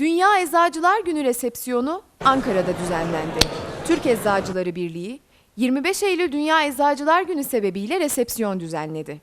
Dünya Eczacılar Günü resepsiyonu Ankara'da düzenlendi. Türk Eczacıları Birliği 25 Eylül Dünya Eczacılar Günü sebebiyle resepsiyon düzenledi.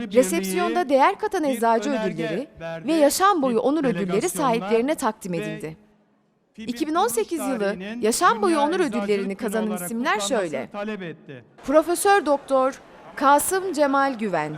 Resepsiyonda değer katan eczacı ödülleri verdi. ve yaşam boyu onur ödülleri sahiplerine takdim edildi. FİBİ 2018 kuruluş yılı yaşam boyu onur ödüllerini kazanan isimler şöyle. Profesör Doktor Kasım Cemal Güven,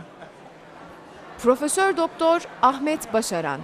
Profesör Doktor Ahmet Başaran,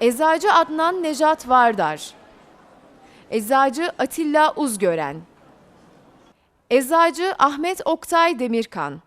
Eczacı Adnan Necat Vardar, Eczacı Atilla Uzgören, Eczacı Ahmet Oktay Demirkan.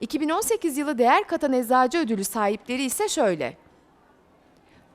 2018 yılı değer katan eczacı ödülü sahipleri ise şöyle.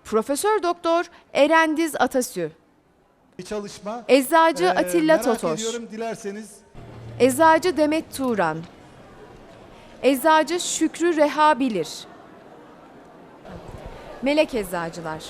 Profesör Doktor Erendiz Atasü, Bir çalışma. Eczacı Ee, Atilla merak Totoş. ediyorum dilerseniz Eczacı Demet Turan. Eczacı Şükrü Reha Bilir. Melek Eczacılar.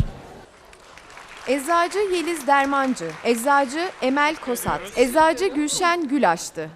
Eczacı Yeliz Dermancı. Eczacı Emel Kosat. Eczacı Gülşen Gülaştı.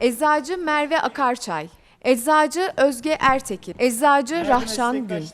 Eczacı Merve Akarçay. Eczacı Özge Ertekin. Eczacı Rahşan Gün.